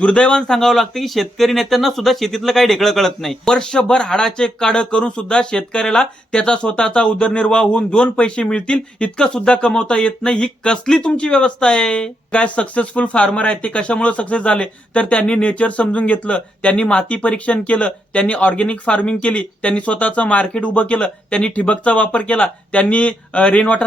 दुर्दैवान सांगावं लागतं की शेतकरी नेत्यांना सुद्धा शेतीतलं काही ढेकळं कळत नाही. वर्षभर हाडाचे काढ करून सुद्धा शेतकऱ्याला त्याचा स्वतःचा उदरनिर्वाह होऊन दोन पैसे मिळतील इतकं सुद्धा कमवता येत नाही. ही कसली तुमची व्यवस्था आहे? काय सक्सेसफुल फार्मर आहेत ते कशामुळे सक्सेस झाले? तर त्यांनी नेचर समजून घेतलं. त्यांनी माती परीक्षण केलं. त्यांनी ऑर्गॅनिक फार्मिंग केली. त्यांनी स्वतःचं मार्केट उभं केलं. त्यांनी ठिबकचा वापर केला. त्यांनी रेन वॉटर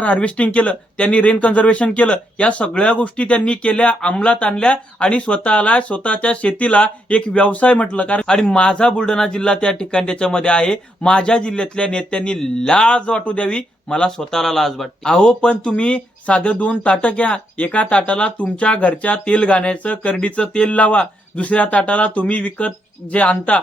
हार्वेस्टिंग केलं. त्यांनी रेन कन्झर्वेशन केलं. या सगळ्या गोष्टी त्यांनी केल्या अंमलात आणल्या आणि स्वतःला स्वतःच्या शेतीला एक व्यवसाय म्हटलं. कारण आणि माझा बुलढाणा जिल्हा त्या ठिकाणी त्याच्यामध्ये आहे. माझ्या जिल्ह्यातल्या नेत्यांनी लाज वाटू द्यावी. मला स्वतःला लाज वाटते. अहो पण तुम्ही साधं दोन ताटं घ्या. एका ताटाला तुमच्या घरच्या तेल घाण्याचं करडीचं तेल लावा. दुसऱ्या ताटाला तुम्ही विकत जे आणता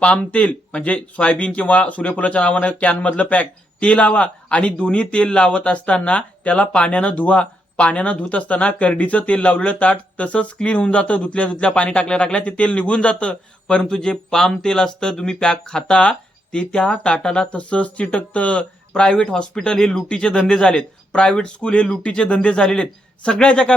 पाम तेल म्हणजे सोयाबीन किंवा सूर्यफुलाच्या नावानं कॅन मधलं पॅक ते लावा. आणि दोन्ही तेल लावत असताना त्याला पाण्यानं धुवा. पाण्यानं धुत असताना करडीचं तेल लावलेलं ताट तसंच क्लीन होऊन जातं. धुतल्या धुतल्या पाणी टाकल्या टाकल्या ते तेल निघून जातं. परंतु जे पाम तेल असतं तुम्ही पॅक खाता ते त्या ताटाला तसंच चिटकतं. प्रायव्हेट हॉस्पिटल हे लुटीचे धंदे झालेत. प्रायव्हेट स्कूल हे लुटीचे धंदे झालेले आहेत. सगळ्या ज्या काय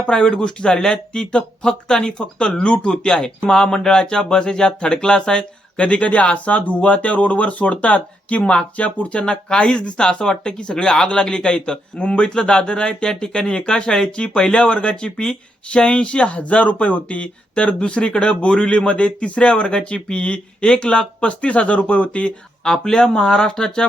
प्रायव्हेट गोष्टी झालेल्या आहेत तिथं फक्त आणि फक्त लूट होते आहे. महामंडळाच्या बसेस या थर्ड क्लास आहेत. कधी कधी असा धुवा त्या रोडवर सोडतात की मागच्या पुढच्यांना काहीच दिसतं. असं वाटतं की सगळी आग लागली का इथं? मुंबईतलं दादर आहे त्या ठिकाणी एका शाळेची पहिल्या वर्गाची फी शहाऐंशी हजार रुपये होती. तर दुसरीकडे बोरिवलीमध्ये तिसऱ्या वर्गाची फी एक लाख पस्तीस हजार रुपये होती. आपल्या महाराष्ट्राच्या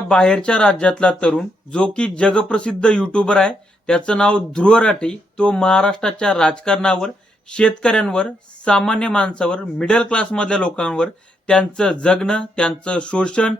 बाहेरच्या राज्यातला तरुण जो की जगप्रसिद्ध युट्यूबर आहे त्याचं नाव ध्रुव राठी तो महाराष्ट्राच्या राजकारणावर शेतकऱ्यांवर सामान्य माणसावर मिडल क्लास मधल्या लोकांवर त्यांचं जगणं त्यांचं शोषण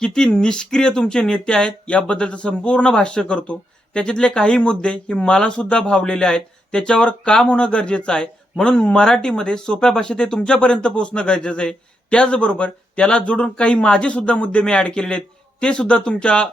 किती निष्क्रिय तुमचे नेते आहेत याबद्दलचं संपूर्ण भाष्य करतो. त्याच्यातले काही मुद्दे हे मला सुद्धा भावलेले आहेत. त्याच्यावर काम होणं गरजेचं आहे. म्हणून मराठीमध्ये सोप्या भाषेत हे तुमच्यापर्यंत पोहोचणं गरजेचं आहे. त्याचबरोबर त्याला जोडून काही माझे सुद्धा मुद्दे मी ऍड केलेले आहेत. ते सुद्धा तुमच्या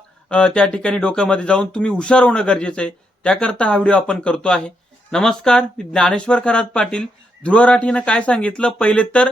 त्या ठिकाणी डोक्यामध्ये जाऊन तुम्ही हुशार होणं गरजेचं आहे. त्याकरता हा व्हिडिओ आपण करतो आहे. नमस्कार ज्ञानेश्वर खरात पाटील. ध्रुव राठीनं काय सांगितलं? पहिले तर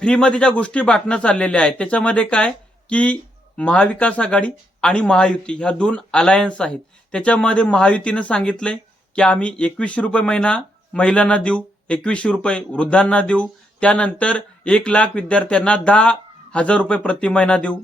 फ्रीमध्ये ज्या गोष्टी बाटणं चाललेल्या आहेत त्याच्यामध्ये काय? की महाविकास आघाडी आणि महायुती ह्या दोन अलायन्स आहेत. त्याच्यामध्ये महायुतीनं सांगितलंय की आम्ही एकवीसशे रुपये महिना महिलांना देऊ एकवीसशे रुपये वृद्धांना देऊ त्यानंतर एक लाख विद्यार्थ्यांना दहा हजार रुपये प्रति महिना देऊ.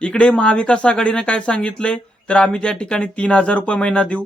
इकडे महाविकास आघाडीनं काय सांगितलंय? तर आम्ही त्या ठिकाणी तीन हजार रुपये महिना देऊ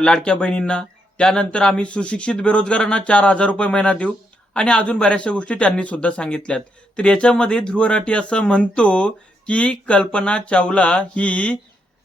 लाडक्या बहिणींना. त्यानंतर आम्ही सुशिक्षित बेरोजगारांना चार हजार रुपये महिना देऊ आणि अजून बऱ्याचशा गोष्टी त्यांनी सुद्धा सांगितल्यात. तर याच्यामध्ये ध्रुव राठी असं म्हणतो की कल्पना चावला ही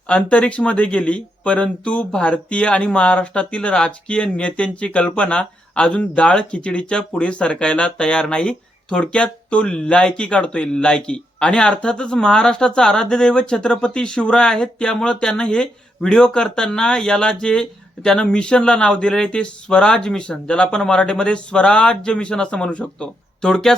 अंतरिक्षमध्ये गेली. परंतु भारतीय आणि महाराष्ट्रातील राजकीय नेत्यांची कल्पना अजून डाळ खिचडीच्या पुढे सरकायला तयार नाही. थोडक्यात तो लायकी काढतोय लायकी. आणि अर्थातच महाराष्ट्राचं आराध्य दैवत छत्रपती शिवराय आहेत त्यामुळं त्यांना हे व्हिडिओ करताना याला जे त्यानं मिशनला नाव दिलेलं आहे ते स्वराज मिशन ज्याला आपण मराठीमध्ये स्वराज्य मिशन असं म्हणू शकतो. थोडक्यात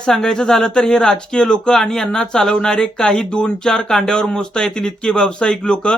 सांगायचं झालं तर हे राजकीय लोक आणि यांना चालवणारे काही दोन चार कांड्यावर मोजता येतील. इतके व्यावसायिक लोक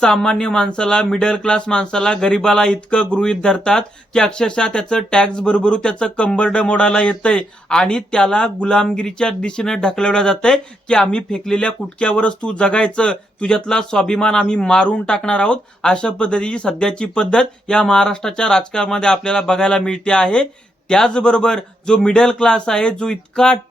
सामान्य माणसाला मिडल क्लास माणसाला गरीबाला इतकं गृहीत धरतात की अक्षरशः त्याचं टॅक्स भरभरू त्याचं कंबरड मोडायला येतंय आणि त्याला गुलामगिरीच्या दिशेने ढकलवलं जातंय की आम्ही फेकलेल्या कुटक्यावरच तू जगायचं. तुझ्यातला स्वाभिमान आम्ही मारून टाकणार आहोत. अशा पद्धतीची सध्याची पद्धत या महाराष्ट्राच्या राजकारणामध्ये आपल्याला बघायला मिळते आहे. त्याचबरोबर जो मिडल क्लास आहे जो इतका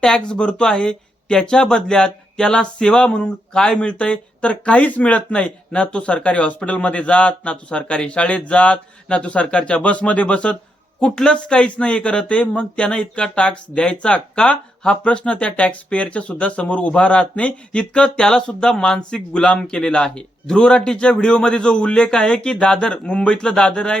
टॅक्स भरतो आहे त्याच्या बदल्यात त्याला सेवा म्हणून काय मिळतंय तर काहीच मिळत नाही. ना तो सरकारी हॉस्पिटलमध्ये जात ना तो सरकारी शाळेत जात ना तो सरकारच्या बसमध्ये बसत. कुठलंच काहीच नाही करत आहे. मग त्यांना इतका टॅक्स द्यायचा का? हा प्रश्न त्या टॅक्स पेअरच्या सुद्धा समोर उभा राहत नाही. इतकं त्याला सुद्धा मानसिक गुलाम केलेला आहे. ध्रुव राठीच्या व्हिडिओमध्ये जो उल्लेख आहे की दादर मुंबईतलं दादर आहे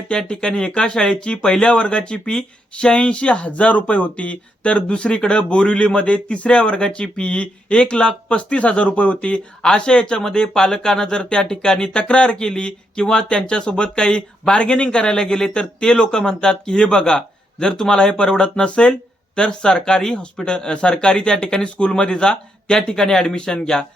त्या ठिकाणी एका शाळेची पहिल्या वर्गाची फी शहाऐंशी हजार रुपये होती. तर दुसरीकडे बोरिवलीमध्ये तिसऱ्या वर्गाची फी एक लाख पस्तीस हजार रुपये होती. अशा याच्यामध्ये पालकांना जर त्या ठिकाणी तक्रार केली किंवा त्यांच्यासोबत काही बार्गेनिंग करायला गेले तर ते लोक म्हणतात की हे बघा जर तुम्हाला हे परवडत नसेल तर सरकारी हॉस्पिटल सरकारी त्या ठिकाणी स्कूलमध्ये जा त्या ठिकाणी ऍडमिशन घ्या.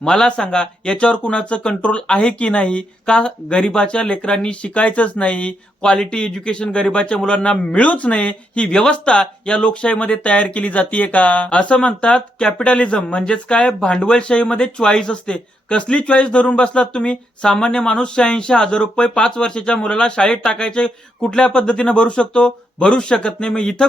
मला सांगा याच्यावर कुणाचं कंट्रोल आहे की नाही? का गरिबाच्या लेकरांनी शिकायचंच नाही? क्वालिटी एज्युकेशन गरिबाच्या मुलांना मिळूच नाही. ही व्यवस्था या लोकशाहीमध्ये तयार केली जाते का? असं म्हणतात कॅपिटलिझम म्हणजेच काय? भांडवलशाहीमध्ये चॉईस असते. कसली चॉईस धरून बसलात तुम्ही? सामान्य माणूस शहाऐंशी हजार रुपये पाच वर्षाच्या मुलाला शाळेत टाकायचे कुठल्या पद्धतीने भरू शकतो? भरूच शकत नाही. मग इथं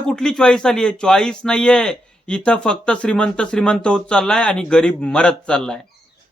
कुठली चॉईस आली आहे चॉईस नाहीये. इथं फक्त श्रीमंत श्रीमंत होत चाललाय आणि गरीब मरत चाललाय.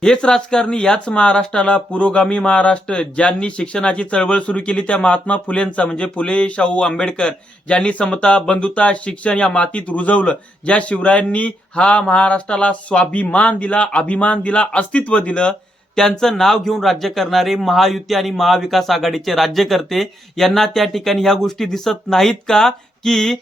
हेच राजकारणी याच महाराष्ट्राला पुरोगामी महाराष्ट्र ज्यांनी शिक्षणाची चळवळ सुरू केली त्या महात्मा फुलेंचा म्हणजे फुले शाहू आंबेडकर ज्यांनी समता बंधुता शिक्षण या मातीत रुजवलं ज्या शिवरायांनी हा महाराष्ट्राला स्वाभिमान दिला अभिमान दिला अस्तित्व दिलं त्यांचं नाव घेऊन राज्य करणारे महायुती आणि महाविकास आघाडीचे राज्यकर्ते यांना त्या ठिकाणी ह्या गोष्टी दिसत नाहीत का? की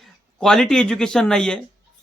क्वालिटी एज्युकेशन नाहीये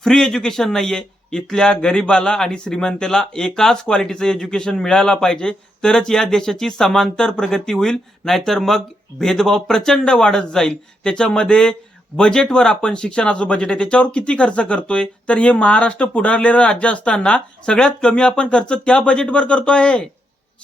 फ्री एज्युकेशन नाहीये इथल्या गरीबाला आणि श्रीमंतेला एकाच क्वालिटीचं एज्युकेशन मिळायला पाहिजे तरच या देशाची समांतर प्रगती होईल नाहीतर मग भेदभाव प्रचंड वाढत जाईल. त्याच्यामध्ये बजेटवर आपण शिक्षणाचं बजेट आहे त्याच्यावर किती खर्च करतोय? तर हे महाराष्ट्र पुढारलेलं राज्य असताना सगळ्यात कमी आपण खर्च त्या बजेटवर करतो आहे.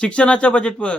शिक्षणाच्या बजेटवर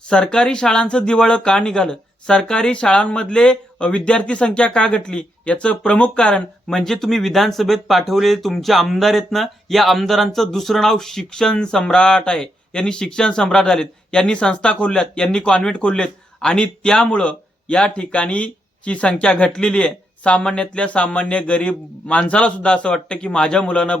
सरकारी शाळांचं दिवाळं का निघालं? सरकारी शाळांमधले विद्यार्थी संख्या का घटली? याचं प्रमुख कारण म्हणजे तुम्ही विधानसभेत पाठवलेले तुमचे आमदार आहेत ना या आमदारांचं दुसरं नाव शिक्षण सम्राट आहे. यांनी शिक्षण सम्राट झालेत. यांनी संस्था खोलल्यात यांनी कॉन्व्हेंट खोललेत. आणि त्यामुळं या ठिकाणी ची संख्या घटलेली आहे. सामान्यातल्या सामान्य गरीब माणसाला सुद्धा असं वाटतं की माझ्या मुलानं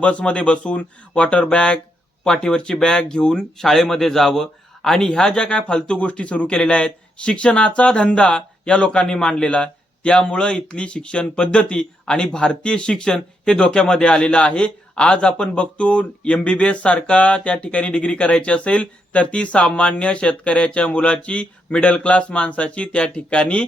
बसमध्ये बसून वॉटर बॅग पाठीवरची बॅग घेऊन शाळेमध्ये जावं. आणि ह्या ज्या काय फालतू गोष्टी सुरू केलेल्या आहेत शिक्षणाचा धंदा या लोकांनी मांडलेला त्यामुळं इथली शिक्षण पद्धती आणि भारतीय शिक्षण हे धोक्यामध्ये आलेलं आहे. आज आपण बघतो एमबीबीएस सारखा त्या ठिकाणी डिग्री करायची असेल तर ती सामान्य शेतकऱ्याच्या मुलाची मिडल क्लास माणसाची त्या ठिकाणी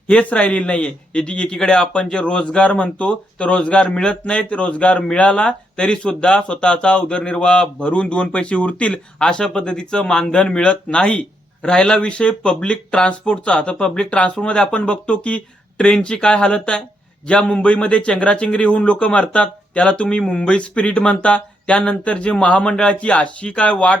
हेच राहिलेलं नाहीये. एकी- एकीकडे आपण जे रोजगार म्हणतो तर रोजगार मिळत नाहीत रोजगार मिळाला तरी सुद्धा स्वतःचा उदरनिर्वाह भरून दोन पैसे उरतील अशा पद्धतीचं मानधन मिळत नाही. राहिला विषय पब्लिक ट्रान्सपोर्टचा तर पब्लिक ट्रान्सपोर्टमध्ये आपण बघतो की ट्रेनची काय हालत आहे. ज्या मुंबईमध्ये चेंगराचेंगरी होऊन लोक मरतात त्याला तुम्ही मुंबई स्पिरिट म्हणता. त्यानंतर जे महामंडळाची अशी काय वाट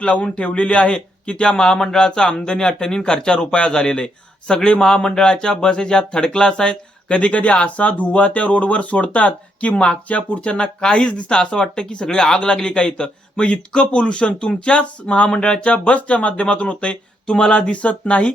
लावून ठेवलेली आहे की त्या महामंडळाचा आमदनी अठ्ठ्याण्णव खर्चा रुपया झालेला आहे. सगळे महामंडळाच्या बसेस या थर्ड क्लास आहेत. कधी कधी असा धुवा त्या रोडवर सोडतात की मागच्या पुढच्यांना काहीच दिसतं. असं वाटतं की सगळी आग लागली का इथं? मग इतकं पोल्युशन तुमच्याच महामंडळाच्या बसच्या माध्यमातून होतंय. तुम्हाला दिसत नाही?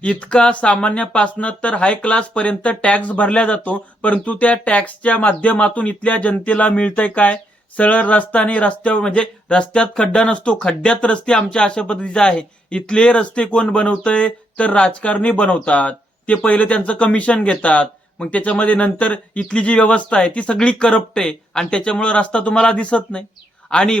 इतका सामान्यापासनं तर हाय क्लास पर्यंत टॅक्स भरला जातो. परंतु त्या टॅक्सच्या माध्यमातून इथल्या जनतेला मिळतंय काय? सरळ रस्ता आणि रस्त्यावर म्हणजे रस्त्यात खड्डा नसतो खड्ड्यात रस्ते आमच्या अशा पद्धतीचे आहे. इथले रस्ते कोण बनवतंय? तर राजकारणी बनवतात. ते पहिले त्यांचं कमिशन घेतात. मग त्याच्यामध्ये नंतर इथली जी व्यवस्था आहे ती सगळी करप्ट आहे. आणि त्याच्यामुळे रस्ता तुम्हाला दिसत नाही. आणि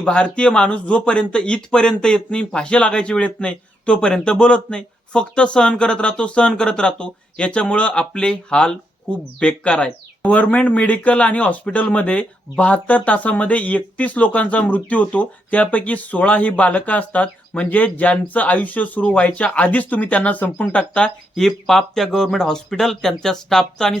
भारतीय माणूस जोपर्यंत इथपर्यंत येत नाही फाशी लागायची वेळ येत नाही तोपर्यंत बोलत नाही. फक्त सहन करत राहतो सहन करत राहतो. याच्यामुळं आपले हाल खूप बेकार आहेत. गव्हर्नमेंट मेडिकल आणि हॉस्पिटलमध्ये बहात्तर तासामध्ये एकतीस लोकांचा मृत्यू होतो. त्यापैकी सोळा ही बालकं असतात. म्हणजे ज्यांचं आयुष्य सुरू व्हायच्या आधीच तुम्ही त्यांना संपून टाकता. हे पाप त्या गव्हर्नमेंट हॉस्पिटल त्यांच्या स्टाफचं आणि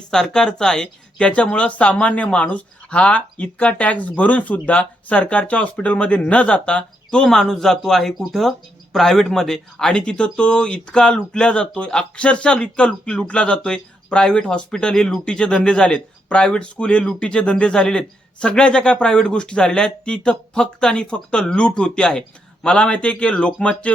सरकारचं आहे. त्याच्यामुळं सामान्य माणूस हा इतका टॅक्स भरून सुद्धा सरकारच्या हॉस्पिटलमध्ये न जाता तो माणूस जातो आहे कुठं? प्रायव्हेटमध्ये. आणि तिथं तो इतका लुटला जातोय अक्षरशः इतका लुट- लुटला जातोय. प्रायव्हेट हॉस्पिटल हे लुटीचे धंदे झालेत. प्रायव्हेट स्कूल हे लुटीचे धंदे झालेले आहेत. सगळ्या ज्या काय प्रायव्हेट गोष्टी झालेल्या आहेत. तिथं फक्त आणि फक्त लूट होती आहे. मला माहिती आहे की लोकमतचे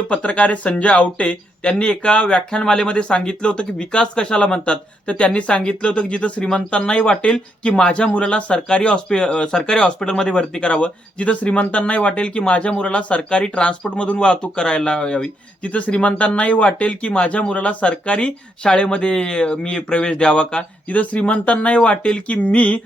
पत्रकार संजय आवटे त्यांनी एका व्याख्यानमालेमध्ये सांगितलं होतं की विकास कशाला म्हणतात? तर त्यांनी सांगितलं होतं की जिथं श्रीमंतांनाही वाटेल की माझ्या मुलाला सरकारी हॉस्पि सरकारी हॉस्पिटलमध्ये भरती करावं. जिथं श्रीमंतांनाही वाटेल की माझ्या मुलाला सरकारी ट्रान्सपोर्टमधून वाहतूक करायला यावी जिथं श्रीमंतांनाही वाटेल की माझ्या मुलाला सरकारी शाळेमध्ये मी प्रवेश द्यावा का? तिथं श्रीमंतांनाही वाटेल की मी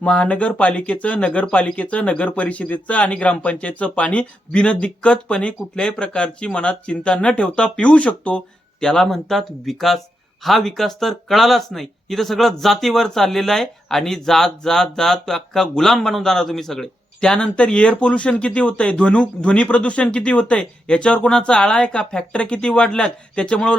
महानगरपालिकेचं नगरपालिकेचं नगर परिषदेचं आणि ग्रामपंचायतचं पाणी बिनदिक्कतपणे कुठल्याही प्रकारची मनात चिंता न ठेवता पिऊ शकतो. त्याला म्हणतात विकास. हा विकास तर कळालाच नाही. इथं सगळं जातीवर चाललेलं आहे आणि जात जात जात अख्खा गुलाम बनवून जाणार तुम्ही सगळे. त्यानंतर एअर पोल्युशन किती होतंय? ध्वनु ध्वनी प्रदूषण किती होतंय? याच्यावर कोणाचा आळा आहे का? फॅक्टरी किती वाढल्यात? त्याच्यामुळे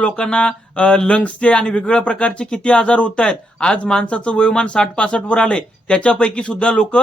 लोकांना लंग्सचे आणि वेगवेगळ्या प्रकारचे किती आजार होत आहेत? आज माणसाचं वयोमान साठ पासष्ट वर आले त्याच्यापैकी सुद्धा लोक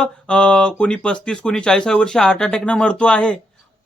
कोणी पस्तीस कोणी चाळीसाव्या वर्षी हार्ट अटॅकनं मरतो आहे.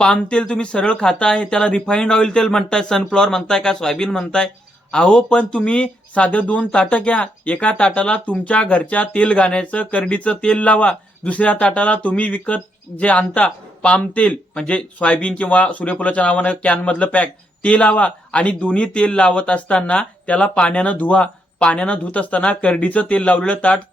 पाम तेल तुम्ही सरळ खाता आहे त्याला रिफाईंड ऑइल तेल म्हणताय सनफ्लॉवर म्हणताय का सोयाबीन म्हणताय. अहो पण तुम्ही साधं दोन ताटं घ्या. एका ताटाला तुमच्या घरच्या तेल घाण्याचं करडीचं तेल लावा. दुसऱ्या ताटाला तुम्ही विकत जे आणता पाम तेल म्हणजे सोयाबीन किंवा सूर्यफुलाच्या नावानं कॅन मधलं पॅक ते लावा. आणि दोन्ही तेल लावत असताना त्याला पाण्यानं धुवा. पाण्यानं धुत असताना करडीचं तेल लावलेलं ताट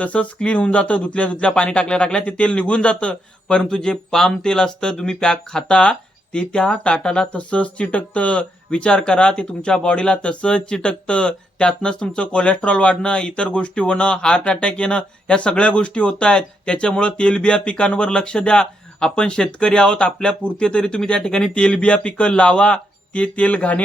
तसंच क्लीन होऊन जातं. धुतल्या धुतल्या पाणी टाकल्या टाकल्या ते तेल निघून जातं. परंतु जे पाम तेल असतं तुम्ही पॅक खाता ते त्या ताटाला तसंच चिटकतं. विचार करा ते तुमच्या बॉडीला तसंच चिटकतं. त्यातनंच तुमचं कोलेस्ट्रॉल वाढणं इतर गोष्टी होणं हार्ट अटॅक येणं या सगळ्या गोष्टी होत आहेत. त्याच्यामुळं तेलबिया पिकांवर लक्ष द्या. आपण शेतकरी आहोत आपल्या पुरते तरी तुम्ही त्या ठिकाणी तेलबिया पिकं लावा. ते तेल घाणे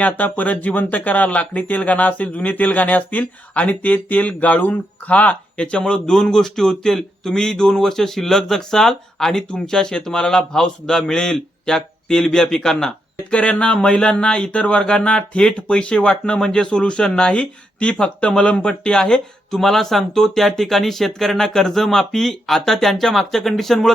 आता परत जिवंत करा. लाकडी तेल घाणा असेल जुने तेल घाणे असतील आणि ते तेल गाळून खा. याच्यामुळे दोन गोष्टी होतील. तुम्ही दोन वर्ष शिल्लक जगसाल आणि तुमच्या शेतमालाला भाव सुद्धा मिळेल. त्या तेलबिया पिकांना. शेतकऱ्यांना महिलांना इतर वर्गांना थेट पैसे वाटणं म्हणजे सोल्युशन नाही. ती फक्त मलमपट्टी आहे. तुम्हाला सांगतो त्या ठिकाणी शेतकऱ्यांना कर्जमाफी आता त्यांच्या मागच्या कंडिशनमुळे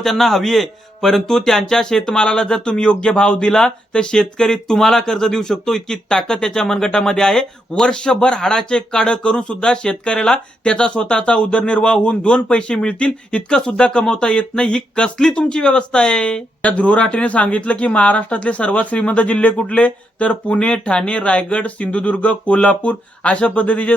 त्यांना हवी आहे. परंतु त्यांच्या शेतमालाला जर तुम्ही योग्य भाव दिला तर शेतकरी तुम्हाला कर्ज देऊ शकतो. इतकी ताकद त्याच्या मनगटामध्ये आहे. वर्षभर हाडाचे काढ करून सुद्धा शेतकऱ्याला त्याचा स्वतःचा उदरनिर्वाह होऊन दोन पैसे मिळतील इतकं सुद्धा कमवता येत नाही. ही कसली तुमची व्यवस्था आहे? त्या ध्रुव राठीने सांगितलं की महाराष्ट्रातले सर्वात श्रीमंत जिल्हे कुठले? तर पुणे ठाणे रायगड सिंधुदुर्ग कोल्हापूर अशा पद्धती पद्धतीचे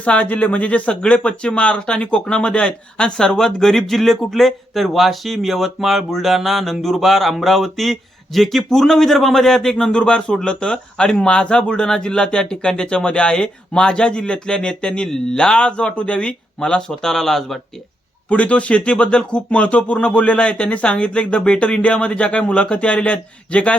सहा जिल्हे म्हणजे जे सगळे पश्चिम महाराष्ट्र आणि कोकणामध्ये आहेत आणि सर्वात गरीब जिल्हे कुठले? तर वाशिम यवतमाळ बुलढाणा नंदुरबार अमरावती जे की पूर्ण विदर्भामध्ये आहेत एक नंदुरबार सोडलं तर. आणि माझा बुलढाणा जिल्हा त्या ठिकाणी त्याच्यामध्ये आहे. माझ्या जिल्ह्यातल्या नेत्यांनी लाज वाटू द्यावी. मला स्वतःला लाज वाटते पुढे तो शेतीबद्दल खूप महत्त्वपूर्ण बोललेला आहे. त्यांनी सांगितलं द बेटर इंडियामध्ये ज्या काही मुलाखती आलेल्या आहेत जे काय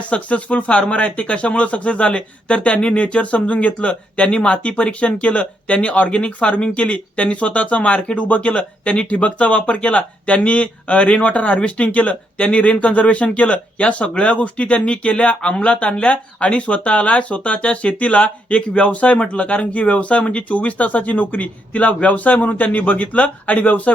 सक्सेसफुल फार्मर आहेत ते कशामुळे सक्सेस झाले? तर त्यांनी नेचर समजून घेतलं त्यांनी माती परीक्षण केलं त्यांनी ऑर्गेनिक फार्मिंग केली त्यांनी स्वतःचं मार्केट उभं केलं त्यांनी ठिबकचा वापर केला त्यांनी रेन वॉटर हार्वेस्टिंग केलं त्यांनी रेन कन्झर्वेशन केलं. या सगळ्या गोष्टी त्यांनी केल्या अंमलात आणल्या आणि स्वतःला स्वतःच्या शेतीला एक व्यवसाय म्हटलं. कारण की व्यवसाय म्हणजे चोवीस तासाची नोकरी. तिला व्यवसाय म्हणून त्यांनी बघितलं आणि व्यवसाय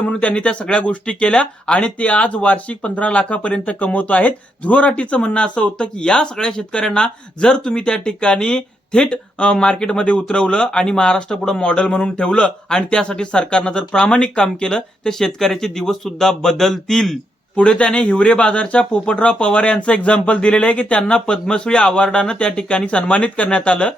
म्हणून त्यांनी त्या सगळ्या गोष्टी केल्या आणि ते आज वार्षिक पंधरा लाखापर्यंत कमवत आहेत. ध्रुव राठीचं म्हणणं असं होतं की या सगळ्या शेतकऱ्यांना जर तुम्ही त्या ठिकाणी थेट मार्केटमध्ये उतरवलं आणि महाराष्ट्र पुढे मॉडेल म्हणून ठेवलं आणि त्यासाठी सरकारनं जर प्रामाणिक काम केलं तर शेतकऱ्याचे दिवस सुद्धा बदलतील. पुढे त्याने हिवरे बाजारच्या पोपटराव पवार यांचं एक्झाम्पल दिलेलं आहे की त्यांना पद्मश्री अवॉर्डानं त्या ठिकाणी सन्मानित करण्यात आलं.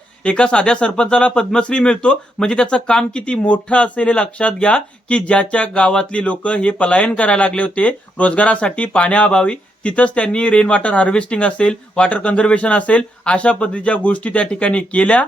एका साध्या सरपंचाला पद्मश्री मिळतो. म्हणजे त्याचं काम किती मोठं असेल हे लक्षात घ्या की ज्याच्या गावातली लोक हे पलायन करायला लागले होते रोजगारासाठी पाण्याअभावी तिथंच त्यांनी रेन वॉटर हार्वेस्टिंग असेल वॉटर कन्झर्वेशन असेल अशा पद्धतीच्या गोष्टी त्या ठिकाणी केल्या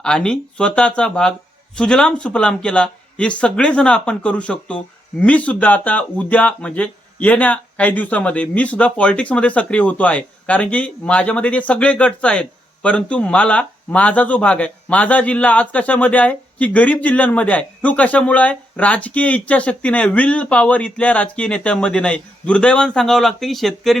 आणि स्वतःचा भाग सुजलाम सुफलाम केला. हे सगळेजण आपण करू शकतो. मी सुद्धा आता उद्या म्हणजे येण्या काही दिवसामध्ये मी सुद्धा पॉलिटिक्समध्ये सक्रिय होतो आहे. कारण की माझ्यामध्ये ते सगळे गट्स आहेत. परंतु मला माझा जो भाग आहे माझा जिल्हा आज कशामध्ये आहे की गरीब जिल्ह्यांमध्ये आहे तो कशामुळे आहे? राजकीय इच्छाशक्ती नाही विल पॉवर इथल्या राजकीय नेत्यांमध्ये नाही. दुर्दैवान सांगावं लागतं की शेतकरी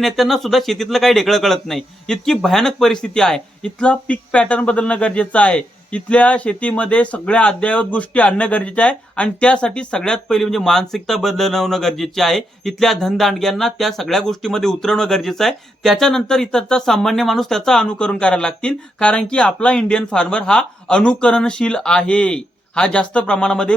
नेत्यांना सुद्धा शेतीतलं काही ढेकळं कळत नाही. इतकी भयानक परिस्थिती आहे. इथला पीक पॅटर्न बदलणं गरजेचं आहे. इथल्या शेतीमध्ये सगळ्या अद्ययावत गोष्टी आणणं गरजेचं आहे आणि त्यासाठी सगळ्यात पहिली म्हणजे मानसिकता बदलवणं गरजेचे आहे. इथल्या धनदांडग्यांना त्या सगळ्या गोष्टीमध्ये उतरवणं गरजेचं आहे. त्याच्यानंतर इतरचा सामान्य माणूस त्याचा अनुकरण करायला लागतील. कारण की आपला इंडियन फार्मर हा अनुकरणशील आहे. हा जास्त प्रमाणामध्ये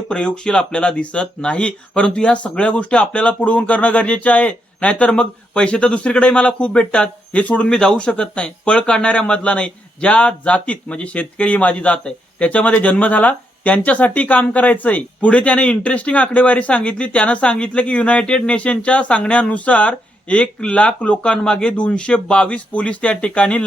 प्रयोगशील आपल्याला दिसत नाही. परंतु या सगळ्या गोष्टी आपल्याला पुढवून करणं गरजेचे आहे. नाहीतर मग पैसे तर दुसरीकडे मला खूप भेटतात. हे सोडून मी जाऊ शकत नाही. पळ काढणाऱ्या मधला नाही. ज्या जातीत म्हणजे शेतकरी ही माझी जात आहे त्याच्यामध्ये जन्म झाला त्यांच्यासाठी काम करायचंय. पुढे त्याने इंटरेस्टिंग आकडेवारी सांगितली. त्यानं सांगितलं की युनायटेड नेशनच्या सांगण्यानुसार एक लाख लोकांमागे दोनशे बावीस पोलीस त्या ठिकाणी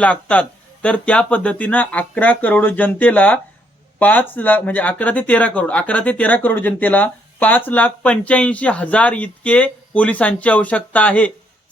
लागतात. तर त्या पद्धतीनं अकरा करोड जनतेला पाच लाख म्हणजे अकरा ते तेरा करोड अकरा ते तेरा करोड जनतेला पाच लाख पंच्याऐंशी हजार इतके पोलिसांची आवश्यकता आहे.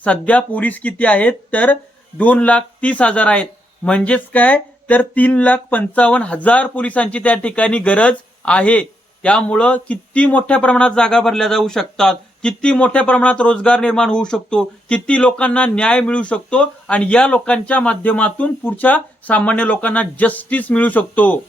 सध्या पोलीस किती आहेत? तर दोन लाख तीस हजार आहेत. म्हणजेच काय? तर तीन लाख पंचावन्न हजार पोलिसांची त्या ठिकाणी गरज आहे. त्यामुळं किती मोठ्या प्रमाणात जागा भरल्या जाऊ शकतात? किती मोठ्या प्रमाणात रोजगार निर्माण होऊ शकतो? किती लोकांना न्याय मिळू शकतो? आणि या लोकांच्या माध्यमातून पुढच्या सामान्य लोकांना जस्टिस मिळू शकतो.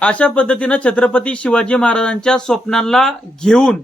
अशा पद्धतीनं छत्रपती शिवाजी महाराजांच्या स्वप्नांना घेऊन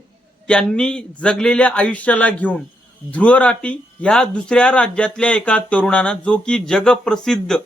त्यांनी जगलेल्या आयुष्याला घेऊन ध्रुव राठी या दुसऱ्या राज्यातल्या एका तरुणानं जो की जगप्रसिद्ध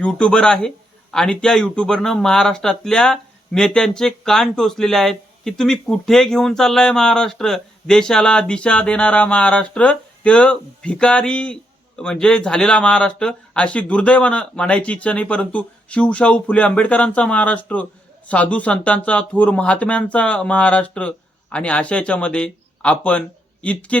युट्यूबर आहे आणि त्या युट्यूबरनं महाराष्ट्रातल्या नेत्यांचे कान टोचलेले आहेत की तुम्ही कुठे घेऊन चाललाय महाराष्ट्र? देशाला दिशा देणारा महाराष्ट्र ते भिकारी म्हणजे झालेला महाराष्ट्र अशी दुर्दैवानं म्हणायची इच्छा नाही परंतु शिवशाहू फुले आंबेडकरांचा महाराष्ट्र साधू संतांचा थोर महात्म्यांचा महाराष्ट्र आणि अशा याच्यामध्ये आपण इतके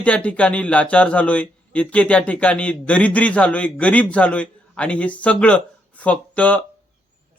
त्या ठिकाणी लाचार झालोय इतके त्या ठिकाणी दरिद्री झालोय गरीब झालोय आणि हे सगळं फक्त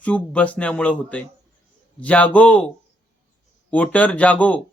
चूप बसण्यामुळं होतंय. जागो वोटर जागो.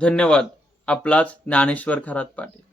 धन्यवाद. आपलाच ज्ञानेश्वर खरात पाटील.